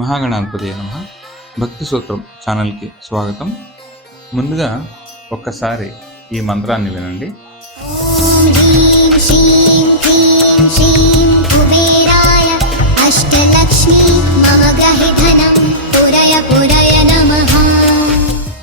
మహాగణాధిపతి నమ భక్తి సూత్రం ఛానల్కి స్వాగతం. ముందుగా ఒక్కసారి ఈ మంత్రాన్ని వినండి.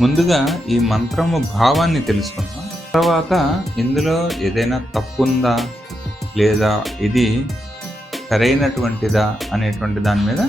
ముందుగా ఈ మంత్రము భావాన్ని తెలుసుకుందాం. తర్వాత ఇందులో ఏదైనా తప్పు ఉందా లేదా ఇది సరైనటువంటిదా అనేటువంటి దాని మీద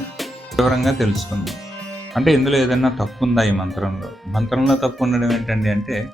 వివరంగా తెలుసుకుందాం. అంటే ఇందులో ఏదైనా తప్పు ఉందా ఈ మంత్రంలో? మంత్రంలో తప్పు ఉండడం ఏంటండి అంటే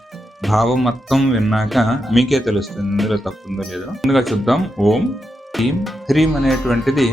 భావం మొత్తం విన్నాక మీకే తెలుస్తుంది ఇందులో తప్పు ఉందో లేదో. ముందుగా చూద్దాం. ఓం హ్రీం హ్రీం అనేటువంటిది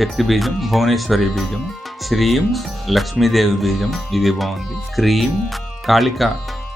శక్తి బీజం భువనేశ్వరి బీజం శ్రీం లక్ష్మీదేవి బీజం ఇది బాగుంది. క్రీం కాళిక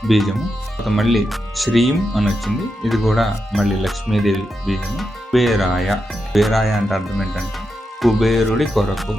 బీజము తర్వాత మళ్ళీ శ్రీం అని వచ్చింది. ఇది కూడా మళ్ళీ లక్ష్మీదేవి బీజము. కుబేరాయ. కుబేరాయ అంటే అర్థం ఏంటంటే కుబేరుడి కొరకు.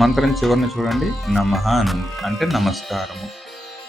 మంత్రం చివరిని చూడండి. నమః అంటే నమస్కారము.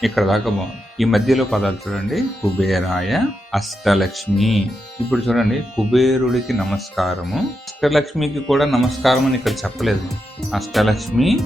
ఇక్కడ దాకా బాగుంది ఈ మధ్యలో పదాలు చూడండి. కుబేరాయ అష్టలక్ష్మి. ఇప్పుడు చూడండి. కుబేరుడికి నమస్కారము. అష్టలక్ష్మికి కూడా నమస్కారం అని ఇక్కడ చెప్పలేదు. అష్టలక్ష్మి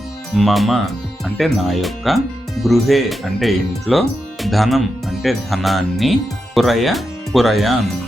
మమ అంటే నా యొక్క గృహే అంటే ఇంట్లో ధనం అంటే ధనాన్ని పురయ పురయ అను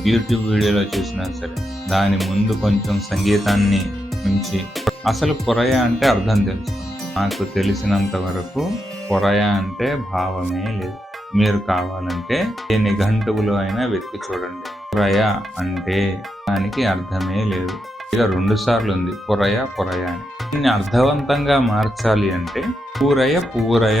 యూట్యూబ్ వీడియోలో చూసినా సరే దాని ముందు కొంచెం సంగీతాన్ని ఉంచి అసలు పొరయ అంటే అర్థం తెలుసు నాకు తెలిసినంత వరకు పొరయ అంటే భావమే లేదు. మీరు కావాలంటే ఎన్ని గంటలు అయినా వెతికి చూడండి. పురయ అంటే దానికి అర్థమే లేదు. ఇక రెండు సార్లు ఉంది. పొరయ పొరయ అని. దీన్ని అర్థవంతంగా మార్చాలి అంటే పూరయ పూరయ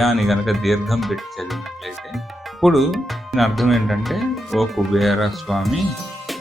అని గనక దీర్ఘం పెట్టి చదివినట్లయితే ఇప్పుడు దీని అర్థం ఏంటంటే ఓ కుబేర స్వామి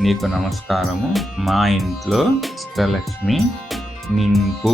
నీకు నమస్కారము. మా ఇంట్లో అష్టలక్ష్మి నింపు.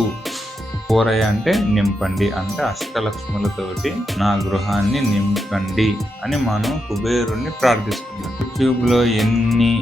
పూరయ అంటే నింపండి అంటే అష్టలక్ష్ములతోటి నా గృహాన్ని నింపండి అని మనం కుబేరుణ్ణి ప్రార్థిస్తున్నాం. యూట్యూబ్లో ఎన్ని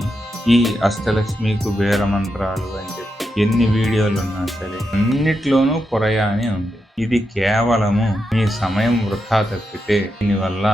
ఈ అష్టలక్ష్మి కుబేర మంత్రాలు అని చెప్పి ఎన్ని వీడియోలు ఉన్నా సరే అన్నిట్లోనూ పొరయ అని ఉంది. ఇది కేవలము మీ సమయం వృధా తప్పితే దీనివల్ల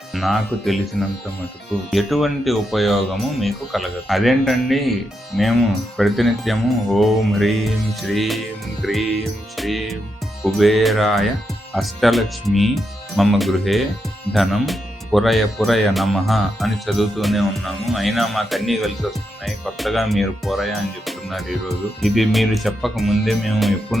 నాకు తెలిసినంత మటుకు ఎటువంటి ఉపయోగము మీకు కలగదు. అదేంటండి? మేము ప్రతినిత్యము ఓం హ్రీం శ్రీం క్రీం శ్రీం కుబేరాయ అష్టలక్ష్మి మమ గృహే ధనం పురయ పురయ నమః అని చదువుతూనే ఉన్నాము. అయినా మాకు అన్నీ కలిసి వస్తున్నాయి. కొత్తగా మీరు పురయ అని చెప్తున్నారు ఈరోజు. ఇది మీరు చెప్పక ముందే మేము ఎప్పటి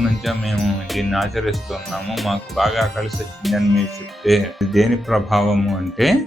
నుంచో మేము దీన్ని ఆచరిస్తున్నాము. మాకు బాగా కలిసి వచ్చిందని మీరు చెప్తే దేని ప్రభావము అంటే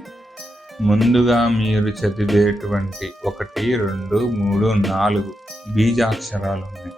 ముందుగా మీరు చదివేటువంటి ఒకటి రెండు మూడు నాలుగు బీజాక్షరాలు ఉన్నాయి.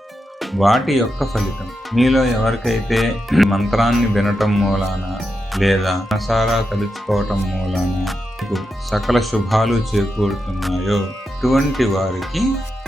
వాటి యొక్క ఫలితం. మీలో ఎవరికైతే మంత్రాన్ని వినటం మూలాన లేదా మనసారా తలుచుకోవటం మూలాన మీకు సకల శుభాలు చేకూరుతున్నాయో అటువంటి వారికి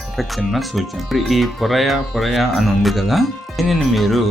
ఒక చిన్న సూచన. ఇప్పుడు ఈ పొరయా పొరయా అని ఉంది కదా దీనిని మీరు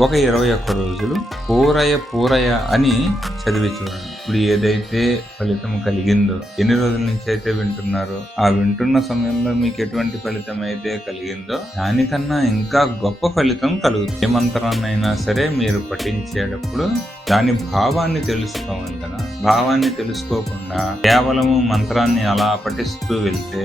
ఒక ఇరవై ఒక్క రోజులు పూరయ పూరయ అని చదివి ఇప్పుడు ఏదైతే ఫలితం కలిగిందో ఎన్ని రోజుల నుంచి అయితే వింటున్నారో ఆ వింటున్న సమయంలో మీకు ఎటువంటి ఫలితం అయితే కలిగిందో దానికన్నా ఇంకా గొప్ప ఫలితం కలుగుతుంది. ఏ మంత్రాన్నైనా సరే మీరు పఠించేటప్పుడు దాని భావాన్ని తెలుసుకోవాలి కదా భావాన్ని తెలుసుకోకుండా కేవలము మంత్రాన్ని అలా పఠిస్తూ వెళ్తే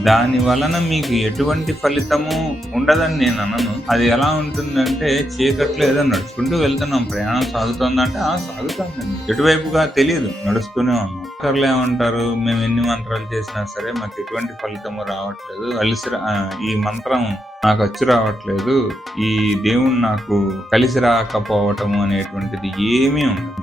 దాని వలన మీకు ఎటువంటి ఫలితము ఉండదని నేను అనను. అది ఎలా ఉంటుందంటే చీకట్లో ఏదో నడుచుకుంటూ వెళ్తున్నాం ప్రయాణం సాగుతుందంటే ఆ సాగుతాం ఎటువైపుగా తెలియదు నడుస్తూనే ఉన్నాం. డాక్టర్లు ఏమంటారు మేము ఎన్ని మంత్రాలు చేసినా సరే మాకు ఎటువంటి ఫలితము రావట్లేదు. అలిసి రా- ఈ మంత్రం నాకు వచ్చి రావట్లేదు. ఈ దేవుడు నాకు కలిసి రాకపోవటము అనేటువంటిది ఏమీ ఉండదు.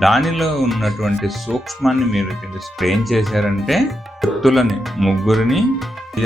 దానిలో ఉన్నటువంటి సూక్ష్మాన్ని మీరు తెలుసు. ఏం చేశారంటే భక్తులని ముగ్గురిని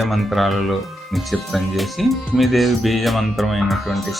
మంత్రాలలో నిక్షిప్తం చేసి లక్ష్మీదేవి బీజ మంత్రమైనటువంటి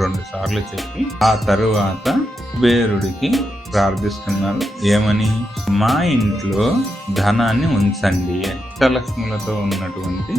రెండు సార్లు చెప్పి ఆ తరువాత కుబేరుడికి ప్రార్థిస్తున్నారు. ఏమని? మా ఇంట్లో ధనాన్ని ఉంచండి అష్టలక్ష్ములతో ఉన్నటువంటి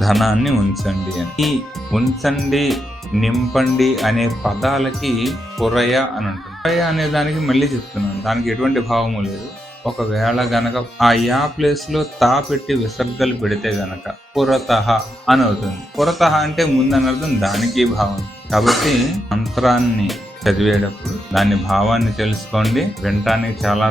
ధనాన్ని ఉంచండి అని. ఈ ఉంచండి నింపండి అనే పదాలకి పురయ అని అంటుంది పురయ అనే దానికి మళ్ళీ చెప్తున్నాను. దానికి ఎటువంటి భావము లేదు. ఒకవేళ గనక ఆ యా ప్లేస్లో తా పెట్టి విసర్గలు పెడితే గనక పురతహ అని అవుతుంది. పురతహ అంటే ముందని అర్థం దానికి భావం. కాబట్టి మంత్రాన్ని చదివేటప్పుడు దాని భావాన్ని తెలుసుకోండి. వినటానికి చాలా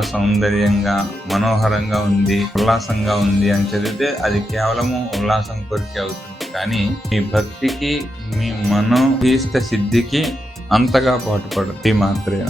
సౌందర్యంగా మనోహరంగా ఉంది ఉల్లాసంగా ఉంది అని చదివితే అది కేవలము ఉల్లాసం కొరికే అవుతుంది. కానీ మీ భక్తికి మీ మనోభీష్ట సిద్ధికి అంతగా పాటుపడదు. ఈ మాత్రమే